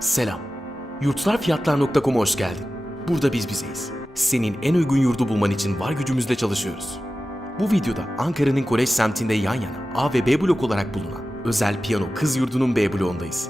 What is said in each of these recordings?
Selam. Yurtlarfiyatlar.com'a hoş geldin. Burada biz bizeyiz. Senin en uygun yurdu bulman için var gücümüzle çalışıyoruz. Bu videoda Ankara'nın kolej semtinde yan yana A ve B blok olarak bulunan özel piyano kız yurdunun B bloğundayız.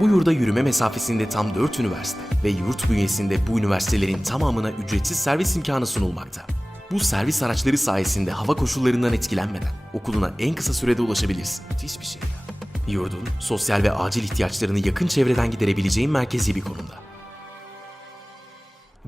Bu yurda yürüme mesafesinde tam 4 üniversite ve yurt bünyesinde bu üniversitelerin tamamına ücretsiz servis imkanı sunulmakta. Bu servis araçları sayesinde hava koşullarından etkilenmeden okuluna en kısa sürede ulaşabilirsin. Müthiş bir şey ya. Yurdun sosyal ve acil ihtiyaçlarını yakın çevreden giderebileceğin merkezi bir konumda.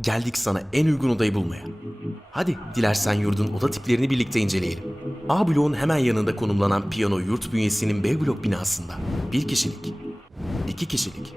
Geldik sana en uygun odayı bulmaya. Hadi dilersen yurdun oda tiplerini birlikte inceleyelim. A bloğun hemen yanında konumlanan piyano yurt bünyesinin B blok binasında bir kişilik, iki kişilik,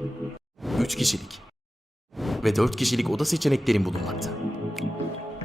üç kişilik ve dört kişilik oda seçeneklerin bulunmakta.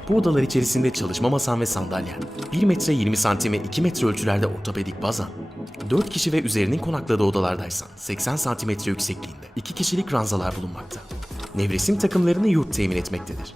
Bu odalar içerisinde çalışma masan ve sandalyen, 1 metre 20 santime 2 metre ölçülerde ortopedik bazan, 4 kişi ve üzerinin konakladığı odalardaysan 80 santimetre yüksekliğinde 2 kişilik ranzalar bulunmakta. Nevresim takımlarını yurt temin etmektedir.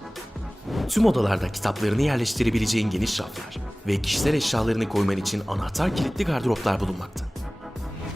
Tüm odalarda kitaplarını yerleştirebileceğin geniş raflar ve kişisel eşyalarını koyman için anahtar kilitli gardıroplar bulunmakta.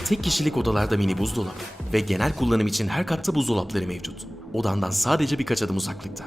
Tek kişilik odalarda mini buzdolabı ve genel kullanım için her katta buzdolapları mevcut. Odandan sadece birkaç adım uzaklıkta.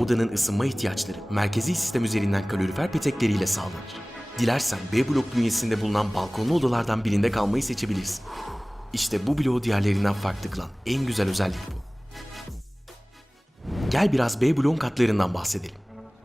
Odanın ısınma ihtiyaçları merkezi sistem üzerinden kalorifer petekleriyle sağlanır. Dilersen B blok bünyesinde bulunan balkonlu odalardan birinde kalmayı seçebilirsin. İşte bu bloğu diğerlerinden farklı kılan en güzel özellik bu. Gel biraz B bloğun katlarından bahsedelim.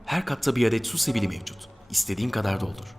Her katta bir adet su sebili mevcut. İstediğin kadar doldur.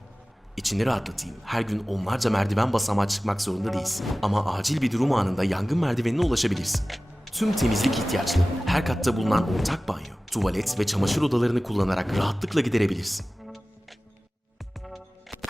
İçini rahatlatayım. Her gün onlarca merdiven basamağa çıkmak zorunda değilsin. Ama acil bir durum anında yangın merdivenine ulaşabilirsin. Tüm temizlik ihtiyaçları her katta bulunan ortak banyo, tuvalet ve çamaşır odalarını kullanarak rahatlıkla giderebilirsin.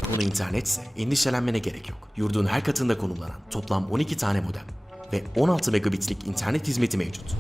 Konu internetse endişelenmene gerek yok. Yurdun her katında konumlanan toplam 12 tane modem ve 16 megabitlik internet hizmeti mevcut.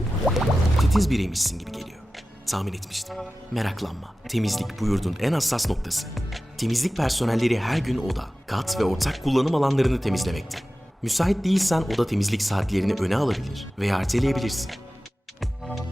Titiz biriymişsin gibi geliyor. Tahmin etmiştim. Meraklanma. Temizlik bu yurdun en hassas noktası. Temizlik personelleri her gün oda, kat ve ortak kullanım alanlarını temizlemekte. Müsait değilsen oda temizlik saatlerini öne alabilir veya erteleyebilirsin.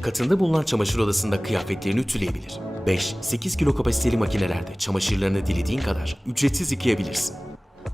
Katında bulunan çamaşır odasında kıyafetlerini ütüleyebilir. 5-8 kilo kapasiteli makinelerde çamaşırlarını dilediğin kadar ücretsiz yıkayabilirsin.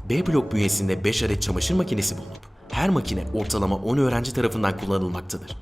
B blok bünyesinde 5 adet çamaşır makinesi bulunup her makine ortalama 10 öğrenci tarafından kullanılmaktadır.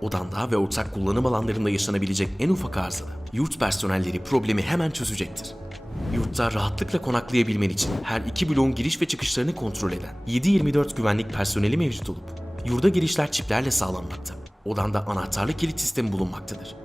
Odanda ve ortak kullanım alanlarında yaşanabilecek en ufak arızada yurt personelleri problemi hemen çözecektir. Yurtta rahatlıkla konaklayabilmen için her iki bloğun giriş ve çıkışlarını kontrol eden 7-24 güvenlik personeli mevcut olup yurda girişler çiplerle sağlanmakta. Odanda anahtarlı kilit sistemi bulunmaktadır.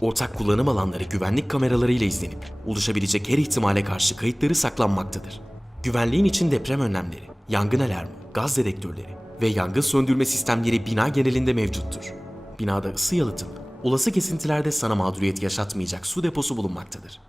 Ortak kullanım alanları güvenlik kameralarıyla izlenip oluşabilecek her ihtimale karşı kayıtları saklanmaktadır. Güvenliğin için deprem önlemleri, yangın alarmı, gaz dedektörleri ve yangın söndürme sistemleri bina genelinde mevcuttur. Binada ısı yalıtımı, olası kesintilerde sana mağduriyet yaşatmayacak su deposu bulunmaktadır.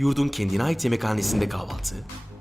Yurdun kendine ait yemekhanesinde kahvaltı,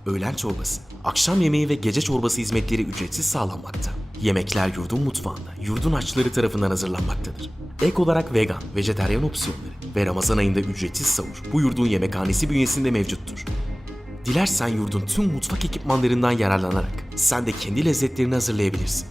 öğlen çorbası, akşam yemeği ve gece çorbası hizmetleri ücretsiz sağlanmakta. Yemekler yurdun mutfağında, yurdun aşçıları tarafından hazırlanmaktadır. Ek olarak vegan, vejetaryen opsiyonları ve Ramazan ayında ücretsiz sahur bu yurdun yemekhanesi bünyesinde mevcuttur. Dilersen yurdun tüm mutfak ekipmanlarından yararlanarak sen de kendi lezzetlerini hazırlayabilirsin.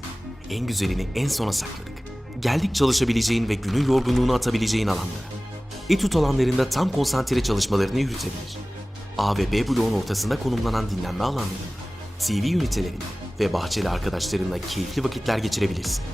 En güzelini en sona sakladık. Geldik çalışabileceğin ve günün yorgunluğunu atabileceğin alanlara. Etüt alanlarında tam konsantre çalışmalarını yürütebilir. A ve B bloğun ortasında konumlanan dinlenme alanlarında, TV ünitelerinde ve bahçeli arkadaşlarınla keyifli vakitler geçirebilirsin.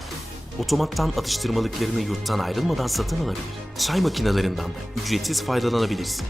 Otomattan atıştırmalıklarını yurttan ayrılmadan satın alabilir. Çay makinelerinden de ücretsiz faydalanabilirsin.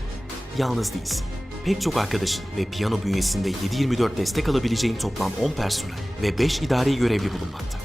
Yalnız değilsin. Pek çok arkadaşın ve piyano bünyesinde 7-24 destek alabileceğin toplam 10 personel ve 5 idari görevli bulunmakta.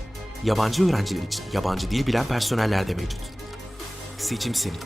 Yabancı öğrenciler için yabancı dil bilen personeller de mevcut. Seçim senin.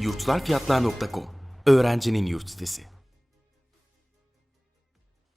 Yurtlarfiyatlar.com Öğrencinin yurt sitesi.